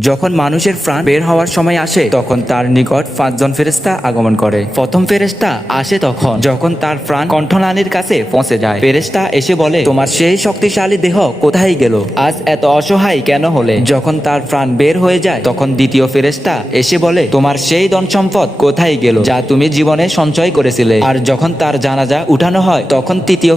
যখন মানুষের প্রাণ বের হওয়ার সময় আসে, তখন তার নিকট পাঁচজন ফেরেস্তা আগমন করে। প্রথম ফেরেস্তা আসে তখন, যখন তার প্রাণ কণ্ঠনালীর কাছে পৌঁছে যায়। ফেরেস্তা এসে বলে, তোমার সেই শক্তিশালী দেহ কোথায় গেল? আজ এত অসহায় কেন হলে? যখন তার প্রাণ বের হয়ে যায়, তখন দ্বিতীয় ফেরেস্তা এসে বলে, তোমার সেই ধন সম্পদ কোথায় গেল যা তুমি জীবনে সঞ্চয় করেছিলে? আর যখন তার জানাজা উঠানো হয়, তখন তৃতীয়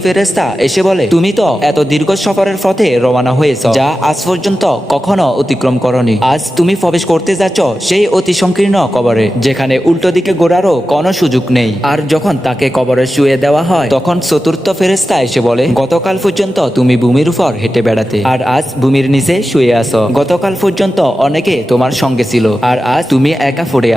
ফেরেস্তা এসে বলে, তুমি তো এত দীর্ঘ সফরের পথে রওনা হয়েছ, যা আজ পর্যন্ত কখনো অতিক্রম করনি। আজ তুমি প্রবেশ করতে যাচ্ছ সেই অতি সংকীর্ণ কবরে, যেখানে উল্টো দিকে গোড়ারও কোনো সুযোগ নেই। আর যখন তাকে কবরে শুয়ে দেওয়া হয়, তখন চতুর্থ ফেরেস্তা এসে বলে, গতকাল পর্যন্ত তুমি ভূমির উপর হেঁটে বেড়াতে, আর আজ ভূমির নিচে শুয়ে আসো গতকাল পর্যন্ত অনেকে তোমার সঙ্গে ছিল, আর আজ তুমি একা পড়ে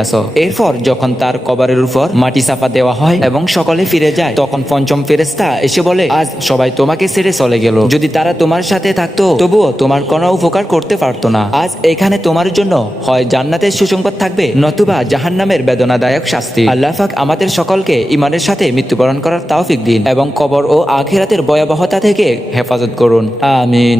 আসো এরপর যখন তার কবরের উপর মাটি চাপা দেওয়া হয় এবং সকলে ফিরে যায়, তখন পঞ্চম ফেরেস্তা এসে বলে, আজ সবাই তোমাকে ছেড়ে চলে গেল। যদি তারা তোমার সাথে থাকতো, তবুও তোমার কোনো উপকার করতে পারতো না। আজ এখানে তোমার জন্য হয় জান্নাতের সুসংবাদ থাকবে, নতুবা জাহান নামের বেদনাদায়ক শাস্তি। আল্লাহ ফাক আমাদের সকলকে ইমানের সাথে মৃত্যুবরণ করার তাওফিক দিন এবং কবর ও আখিরাতের ভয়াবহতা থেকে হেফাজত করুন। আমিন।